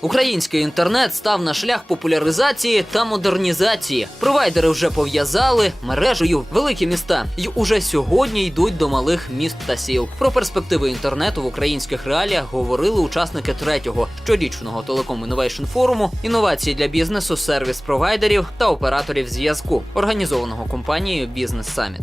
Український інтернет став на шлях популяризації та модернізації. Провайдери вже пов'язали мережею великі міста і уже сьогодні йдуть до малих міст та сіл. Про перспективи інтернету в українських реаліях говорили учасники третього щорічного Telecom Innovation форуму інновації для бізнесу, сервіс провайдерів та операторів зв'язку, організованого компанією Бізнес Саміт.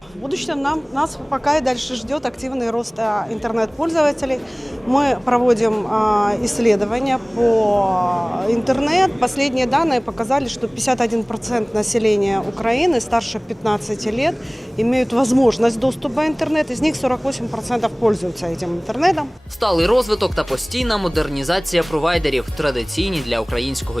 В будущем нам, нас пока и дальше ждет активный рост интернет-пользователей. Мы проводим а, исследования по интернет. Последние данные показали, что 51% населения Украины старше 15 лет имеют возможность доступа в интернет. Из них 48% пользуются этим интернетом. Сталий розвиток та постійна модернізація провайдерів традиційні для українського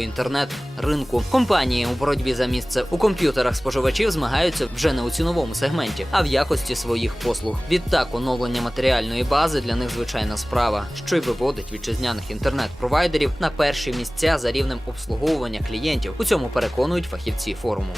інтернет-ринку. Компанії у боротьбі за місце у комп'ютерах споживачів змагаються вже не у ціновому сегменті, а в якості своїх послуг. Відтак, оновлення матеріальної бази для них звичайна справа, що й виводить вітчизняних інтернет-провайдерів на перші місця за рівнем обслуговування клієнтів. У цьому переконують фахівці форуму.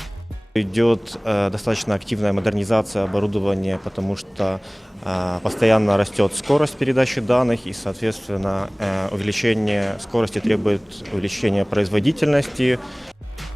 Идет э, достаточно активная модернизация оборудования, потому что э, постоянно растет скорость передачи данных и, соответственно, э, увеличение скорости требует увеличения производительности,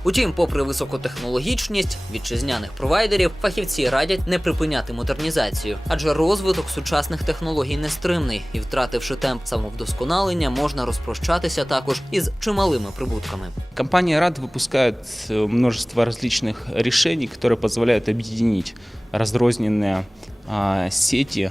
Утім, попри високотехнологічність вітчизняних провайдерів, фахівці радять не припиняти модернізацію, адже розвиток сучасних технологій нестримний, і втративши темп самовдосконалення, можна розпрощатися також із чималими прибутками. Компания RAD выпускает э, множество различных решений, которые позволяют объединить разрозненные а, сети,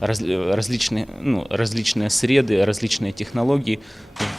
раз- различные, ну, различные среды, различные технологии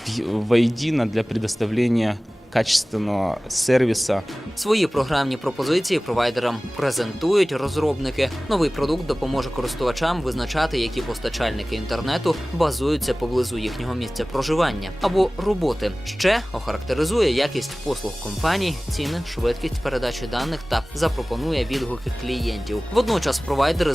в- воедино для предоставления качественного сервиса Свої програмні пропозиції провайдерам презентують розробники. Новий продукт допоможе користувачам визначати, які постачальники інтернету базуються поблизу їхнього місця проживання або роботи. Ще охарактеризує якість послуг компаній, ціни, швидкість передачі даних та запропонує відгуки клієнтів. Водночас провайдери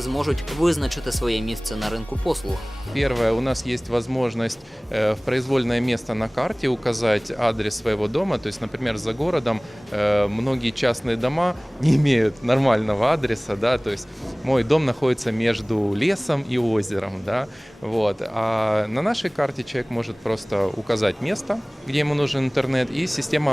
зможуть визначити своє місце на ринку послуг. Первое, у нас есть возможность э, в произвольное место на карте указать адрес своего дома. То есть, например, за городом э, многие частные дома не имеют нормального адреса, да, то есть мой дом находится между лесом и озером, да, вот. А на нашей карте человек может просто указать место, где ему нужен интернет, и система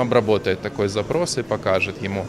обработает такой запрос и покажет ему.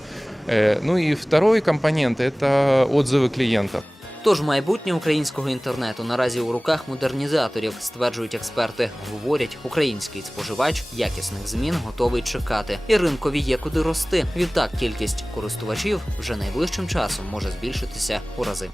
Э, Ну и второй компонент – это отзывы клиентов. Тож майбутнє українського інтернету наразі у руках модернізаторів, стверджують експерти. Говорять, український споживач якісних змін готовий чекати, і ринкові є куди рости. Відтак кількість користувачів вже найближчим часом може збільшитися у рази.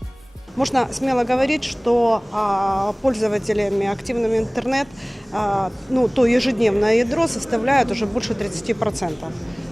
Можно смело говорить, что а, пользователями активным интернет, а, ну, то ежедневное ядро составляет уже больше 30%.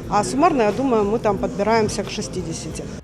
А суммарно, я думаю, мы там подбираемся к 60%.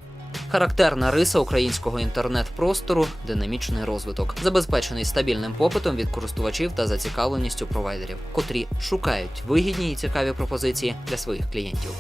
Характерна риса українського інтернет-простору динамічний розвиток, забезпечений стабільним попитом від користувачів та зацікавленістю провайдерів, котрі шукають вигідні і цікаві пропозиції для своїх клієнтів.